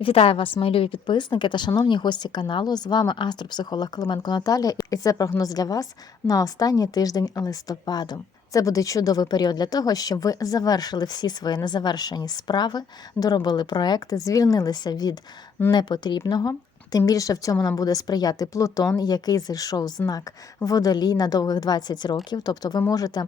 Вітаю вас, мої любі підписники та шановні гості каналу. З вами астропсихолог Клименко Наталя, і це прогноз для вас на останній тиждень листопаду. Це буде чудовий період для того, щоб ви завершили всі свої незавершені справи, доробили проекти, звільнилися від непотрібного. Тим більше в цьому нам буде сприяти Плутон, який зайшов знак водолій на довгих 20 років. Тобто ви можете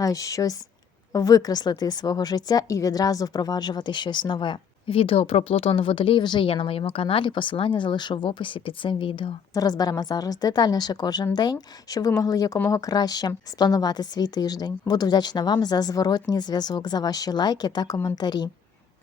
е, щось викреслити із свого життя і відразу впроваджувати щось нове. Відео про Плутон Водолій вже є на моєму каналі. Посилання залишу в описі під цим відео. Розберемо зараз детальніше кожен день, щоб ви могли якомога краще спланувати свій тиждень. Буду вдячна вам за зворотній зв'язок, за ваші лайки та коментарі.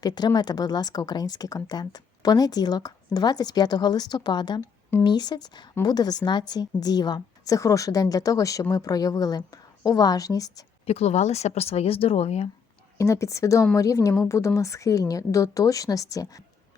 Підтримайте, будь ласка, український контент. Понеділок, 25 листопада, місяць буде в знаці Діва. Це хороший день для того, щоб ми проявили уважність, піклувалися про своє здоров'я. І на підсвідомому рівні ми будемо схильні до точності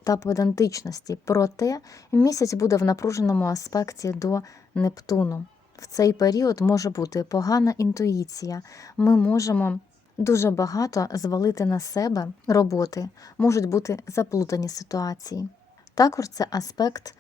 та педантичності. Проте місяць буде в напруженому аспекті до Нептуну. В цей період може бути погана інтуїція. Ми можемо дуже багато звалити на себе роботи, можуть бути заплутані ситуації. Також це аспект,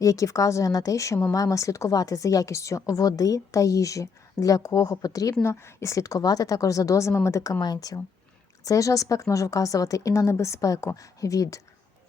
який вказує на те, що ми маємо слідкувати за якістю води та їжі, для кого потрібно, і слідкувати також за дозами медикаментів. Цей же аспект може вказувати і на небезпеку від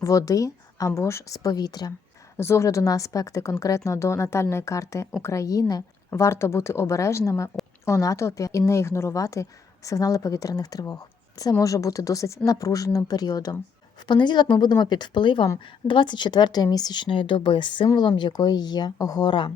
води або ж з повітря. З огляду на аспекти конкретно до натальної карти України варто бути обережними у натовпі і не ігнорувати сигнали повітряних тривог. Це може бути досить напруженим періодом. В понеділок ми будемо під впливом 24-ї місячної доби, символом якої є гора.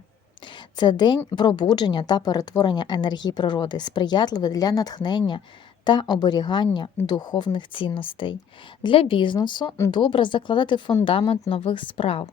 Це день пробудження та перетворення енергії природи, сприятливий для натхнення та оберігання духовних цінностей. Для бізнесу добре закладати фундамент нових справ,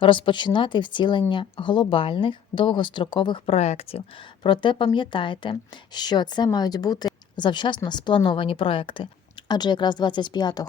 розпочинати втілення глобальних довгострокових проєктів. Проте пам'ятайте, що це мають бути завчасно сплановані проекти. Адже якраз 25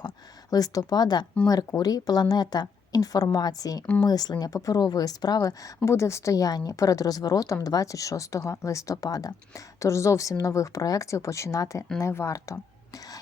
листопада Меркурій, планета інформації, мислення, паперової справи буде в стоянні перед розворотом 26 листопада. Тож зовсім нових проєктів починати не варто.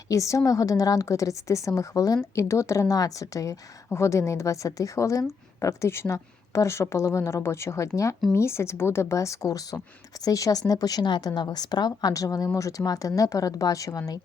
Із 7 години ранку і 37 хвилин і до 13 години і 20 хвилин, практично першу половину робочого дня, місяць буде без курсу. В цей час не починайте нових справ, адже вони можуть мати непередбачуваний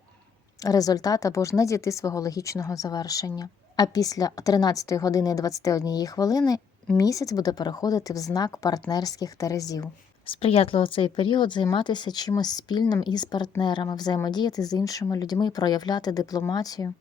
результат або ж не дійти свого логічного завершення. А після 13 години і 21 хвилини місяць буде переходити в знак партнерських терезів. Сприятливо цей період займатися чимось спільним із партнерами, взаємодіяти з іншими людьми, проявляти дипломатію.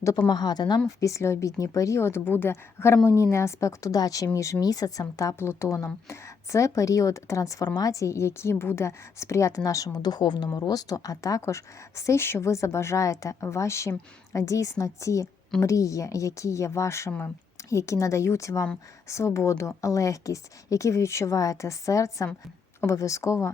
Допомагати нам в післяобідній період буде гармонійний аспект удачі між місяцем та Плутоном. Це період трансформації, який буде сприяти нашому духовному росту, а також все, що ви забажаєте, ваші дійсно ті мрії, які є вашими, які надають вам свободу, легкість, які ви відчуваєте серцем, обов'язково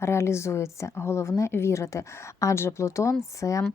реалізуються. Головне вірити, адже Плутон це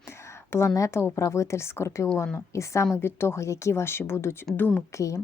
планета-управитель Скорпіону, і саме від того, які ваші будуть думки.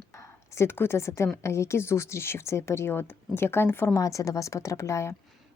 Слідкуйте за тим, які зустрічі в цей період, яка інформація до вас потрапляє.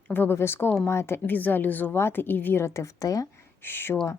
Ви обов'язково маєте візуалізувати і вірити в те, що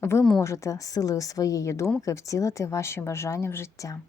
ви можете силою своєї думки втілити ваші бажання в життя.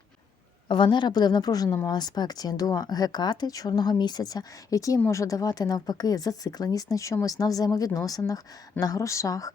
Венера буде в напруженому аспекті до гекати чорного місяця, який може давати навпаки зацикленість на чомусь, на взаємовідносинах, на грошах.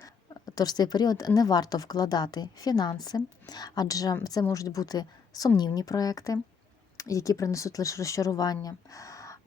Тож цей період не варто вкладати фінанси, адже це можуть бути сумнівні проекти, які принесуть лише розчарування.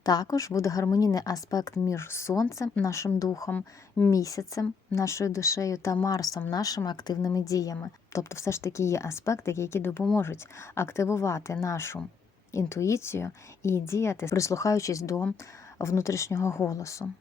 Також буде гармонійний аспект між сонцем, нашим духом, місяцем, нашою душею та Марсом, нашими активними діями. Тобто, все ж таки є аспекти, які допоможуть активувати нашу інтуїцію і діяти, прислухаючись до внутрішнього голосу.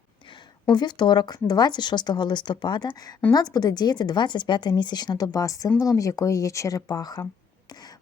У вівторок, 26 листопада, на нас буде діяти 25-та місячна доба, символом якої є черепаха.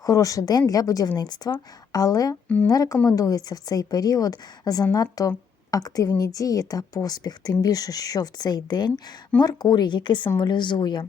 Хороший день для будівництва, але не рекомендується в цей період занадто активні дії та поспіх, тим більше, що в цей день Меркурій, який символізує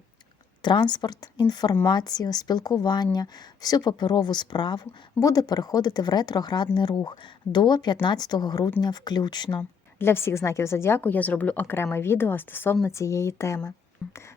транспорт, інформацію, спілкування, всю паперову справу, буде переходити в ретроградний рух до 15 грудня включно. Для всіх знаків зодіаку я зроблю окреме відео стосовно цієї теми.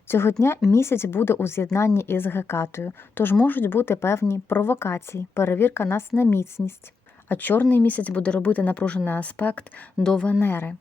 Цього дня місяць буде у з'єднанні із Гекатою, тож можуть бути певні провокації, перевірка нас на міцність. А чорний місяць буде робити напружений аспект до Венери,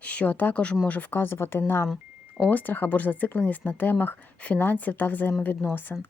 що також може вказувати нам острах або ж зацикленість на темах фінансів та взаємовідносин.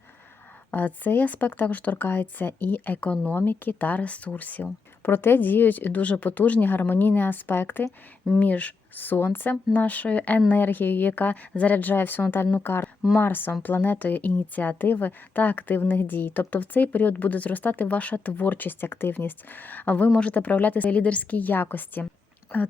Е, Цей аспект також торкається і економіки та ресурсів. Проте діють дуже потужні гармонійні аспекти між Сонцем, нашою енергією, яка заряджає всю натальну карту, Марсом, планетою ініціативи та активних дій. Тобто в цей період буде зростати ваша творчість, активність. Ви можете проявляти свої лідерські якості.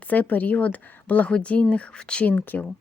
Це період благодійних вчинків.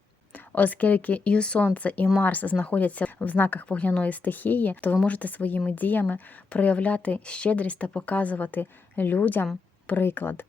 Оскільки і Сонце, і Марс знаходяться в знаках вогняної стихії, то ви можете своїми діями проявляти щедрість та показувати людям приклад.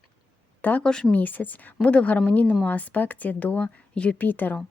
Також місяць буде в гармонійному аспекті до Юпітеру.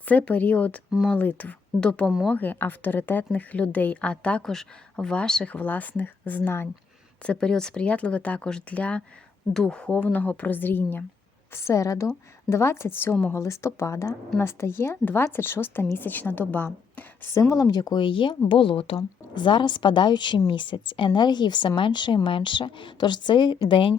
Це період молитв, допомоги авторитетних людей, а також ваших власних знань. Це період сприятливий також для духовного прозріння. В середу, 27 листопада, настає 26-та місячна доба, символом якої є болото. Зараз спадаючий місяць, енергії все менше і менше, тож цей день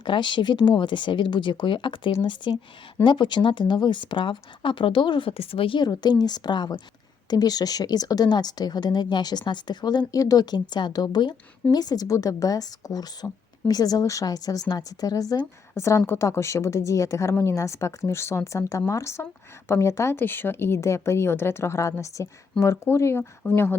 краще відмовитися від будь-якої активності, не починати нових справ, а продовжувати свої рутинні справи. Тим більше, що із 11 години дня 16 хвилин і до кінця доби місяць буде без курсу. Місяць залишається в знаці Терези. Зранку також ще буде діяти гармонійний аспект між Сонцем та Марсом. Пам'ятайте, що і йде період ретроградності Меркурію, в нього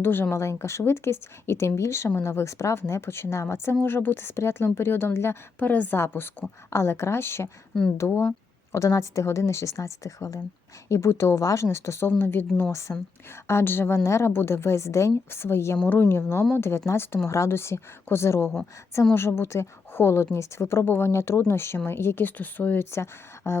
дуже маленька швидкість, і тим більше ми нових справ не починаємо. Це може бути сприятливим періодом для перезапуску, але краще до 11 години 16 хвилин. І будьте уважні стосовно відносин, адже Венера буде весь день в своєму руйнівному 19 градусі Козирогу. Це може бути холодність, випробування труднощами, які стосуються е,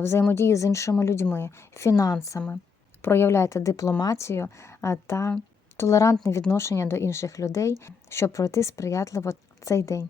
взаємодії з іншими людьми, фінансами. Проявляйте дипломатію е, та толерантне відношення до інших людей, щоб пройти сприятливо цей день.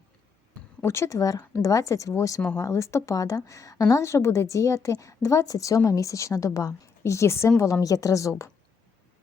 У четвер, 28 листопада, на нас вже буде діяти 27 місячна доба. Її символом є тризуб.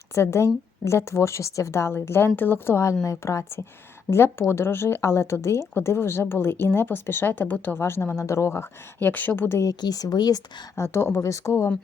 Це день для творчості вдалий, для інтелектуальної праці, для подорожей, але туди, куди ви вже були. І не поспішайте бути уважними на дорогах. Якщо буде якийсь виїзд, е, то обов'язково е,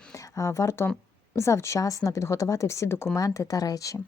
варто завчасно підготувати всі документи та речі.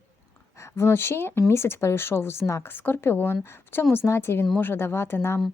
Вночі місяць перейшов знак Скорпіон. В цьому знаці він може давати нам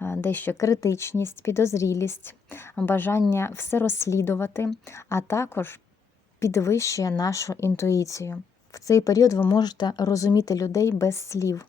е, дещо критичність, підозрілість, бажання все розслідувати, а також підвищує нашу інтуїцію. В цей період ви можете розуміти людей без слів.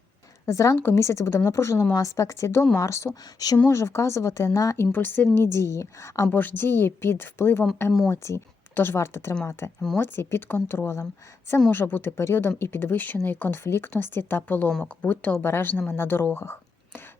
Зранку місяць буде в напруженому аспекті до Марсу, що може вказувати на імпульсивні дії або ж дії під впливом емоцій. Тож варто тримати емоції під контролем. Це може бути періодом і підвищеної конфліктності та поломок, будьте обережними на дорогах.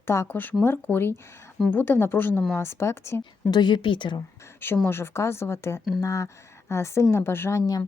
Також Меркурій буде в напруженому аспекті до Юпітеру, що може вказувати на е, сильне бажання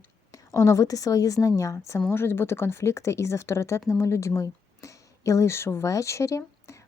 оновити свої знання. Це можуть бути конфлікти із авторитетними людьми. І лише ввечері,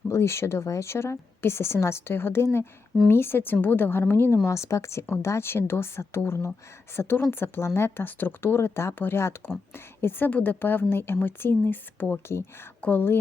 ближче до вечора, після 17 години, місяць буде в гармонійному аспекті удачі до Сатурну. Сатурн це планета структури та порядку. І це буде певний емоційний спокій, коли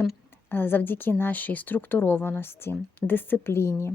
е, завдяки нашій структурованості, дисципліні,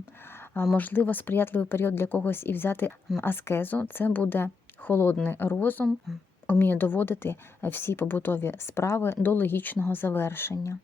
можливо, сприятливий період для когось і взяти аскезу, це буде холодний розум, уміє доводити е, всі побутові справи до логічного завершення.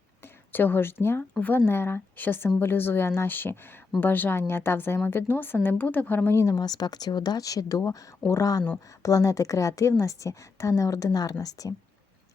Цього ж дня Венера, що символізує наші бажання та взаємовідносини, буде в гармонійному аспекті удачі до Урану, планети креативності та неординарності.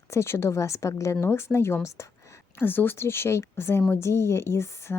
Це чудовий аспект для нових знайомств, зустрічей, взаємодії із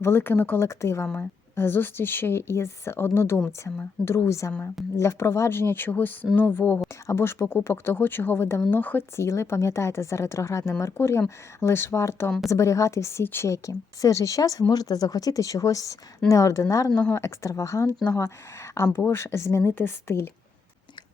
великими колективами, зустрічей із однодумцями, друзями для впровадження чогось нового або ж покупок того, чого ви давно хотіли. Пам'ятаєте, за ретроградним Меркурієм лише варто зберігати всі чеки. В цей же час ви можете захотіти чогось неординарного, екстравагантного або ж змінити стиль.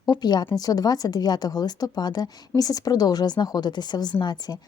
У п'ятницю, 29 листопада, місяць продовжує знаходитися в знаці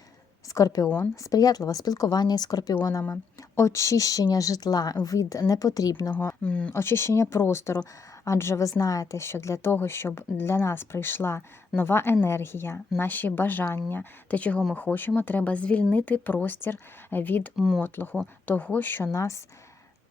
Скорпіон, сприятливе спілкування з скорпіонами, очищення житла від непотрібного, очищення простору, Адже ви знаєте, що для того, щоб для нас прийшла нова енергія, наші бажання, те, чого ми хочемо, треба звільнити простір від мотлуху, того, що нас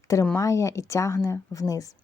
тримає і тягне вниз.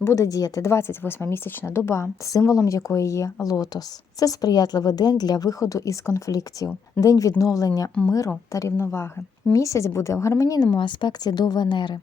Буде діяти 28 місячна доба, символом якої є лотос. Це сприятливий день для виходу із конфліктів, день відновлення миру та рівноваги. Місяць буде в гармонійному аспекті до Венери.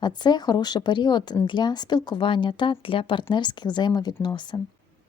А це хороший період для спілкування та для партнерських взаємовідносин,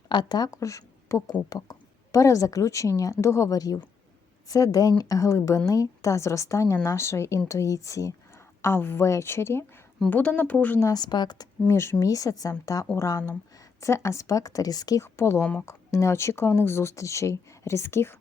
а також покупок, перезаключення договорів. Це день глибини та зростання нашої інтуїції. А ввечері буде напружений аспект між місяцем та ураном. Це аспект різких поломок, неочікуваних зустрічей, різких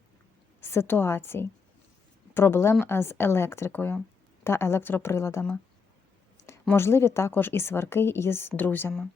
ситуацій, проблем з електрикою та електроприладами. Можливі також і сварки із друзями.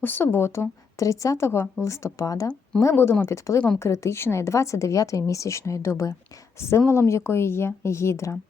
У суботу, 30 листопада, ми будемо під впливом критичної 29-ї місячної доби, символом якої є гідра.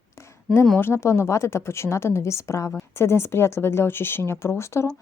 Не можна планувати та починати нові справи. Це день сприятливий для очищення простору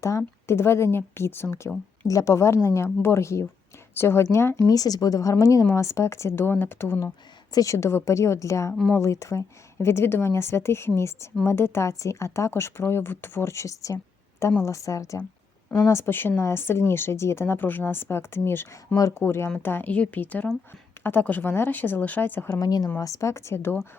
та підведення підсумків для повернення боргів. Цього дня місяць буде в гармонійному аспекті до Нептуну. Це чудовий період для молитви, відвідування святих місць, медитацій, а також прояву творчості та милосердя. На нас починає сильніше діяти напружений аспект між Меркурієм та Юпітером, а також Венера ще залишається в гармонійному аспекті до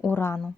Урану.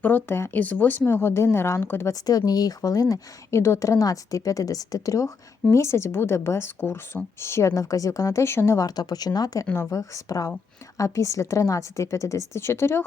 Проте із 8 години ранку 21 хвилини і до 13.53 місяць буде без курсу. Ще одна вказівка на те, що не варто починати нових справ. А після 13.54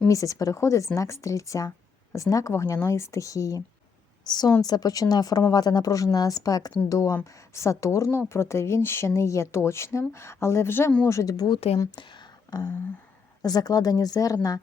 місяць переходить знак стрільця, знак вогняної стихії. Сонце починає формувати напружений аспект до Сатурну, проте він ще не є точним, але вже можуть бути е, закладені зерна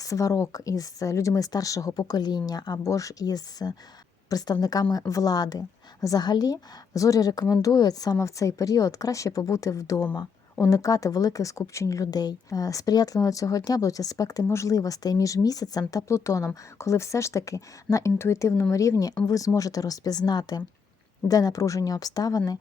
сварок із людьми старшого покоління або ж із представниками влади. Взагалі, зорі рекомендують саме в цей період краще побути вдома, уникати великих скупчень людей. Е, Сприятливими цього дня будуть аспекти можливостей між місяцем та Плутоном, коли все ж таки на інтуїтивному рівні ви зможете розпізнати, де напружені обставини,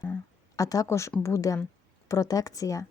а також буде протекція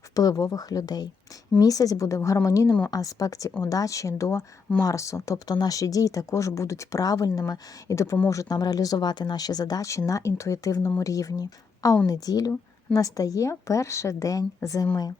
впливових людей. Місяць буде в гармонійному аспекті удачі до Марсу, тобто наші дії також будуть правильними і допоможуть нам реалізувати наші задачі на інтуїтивному рівні. А у неділю настає перший день зими.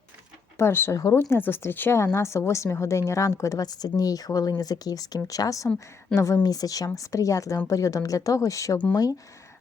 1 грудня зустрічає нас о 8 годині ранку і 21 хвилині за київським часом новим місяцем, сприятливим періодом для того, щоб ми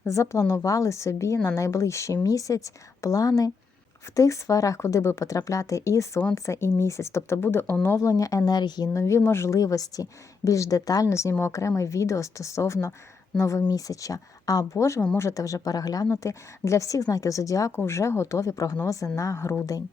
запланували собі на найближчий місяць плани в тих сферах, куди буде потрапляти і сонце, і місяць, тобто буде оновлення енергії, нові можливості. Більш детально знімо окреме відео стосовно новомісяча. Або ж ви можете вже переглянути для всіх знаків зодіаку вже готові прогнози на грудень.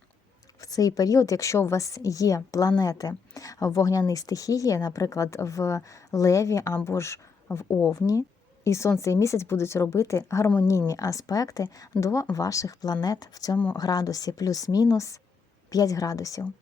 В цей період, якщо у вас є планети в вогняній стихії, наприклад, в Леві або ж в Овні, і сонце і місяць будуть робити гармонійні аспекти до ваших планет в цьому градусі, плюс-мінус 5 градусів.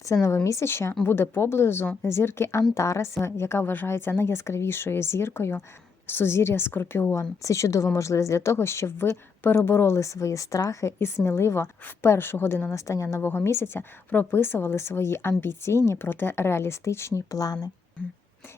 Це новомісяча буде поблизу зірки Антарес, яка вважається найяскравішою зіркою сузір'я Скорпіон. Це чудова можливість для того, щоб ви перебороли свої страхи і сміливо в першу годину настання нового місяця прописували свої амбіційні, проте реалістичні плани.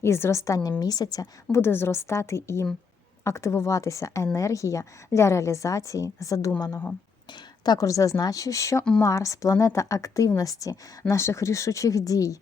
І з зростанням місяця буде зростати і активуватися енергія для реалізації задуманого. Також зазначу, що Марс, планета активності наших рішучих дій,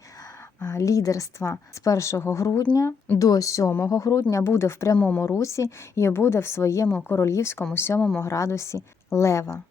лідерства з 1 грудня до 7 грудня буде в прямому русі і буде в своєму королівському 7 градусі Лева.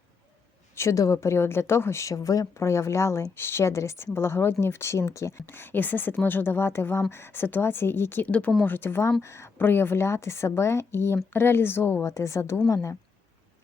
Чудовий період для того, щоб ви проявляли щедрість, благородні вчинки, і всесвіт може давати вам ситуації, які допоможуть вам проявляти себе і реалізовувати задумане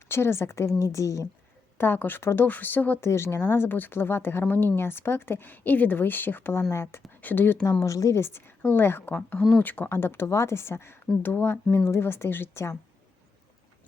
через активні дії. Також впродовж усього тижня на нас будуть впливати гармонійні аспекти і від вищих планет, що дають нам можливість легко, гнучко адаптуватися до мінливостей життя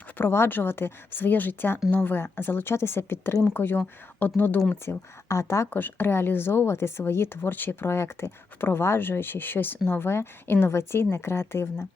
впроваджувати в своє життя нове, залучатися підтримкою однодумців, а також реалізовувати свої творчі проекти, впроваджуючи щось нове, інноваційне, креативне.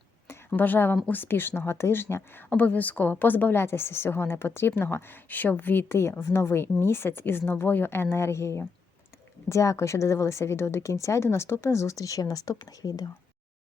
Бажаю вам успішного тижня. Обов'язково позбавляйтеся всього непотрібного, щоб війти в новий місяць із новою енергією. Дякую, що додивилися відео до кінця і до наступних зустрічей в наступних відео.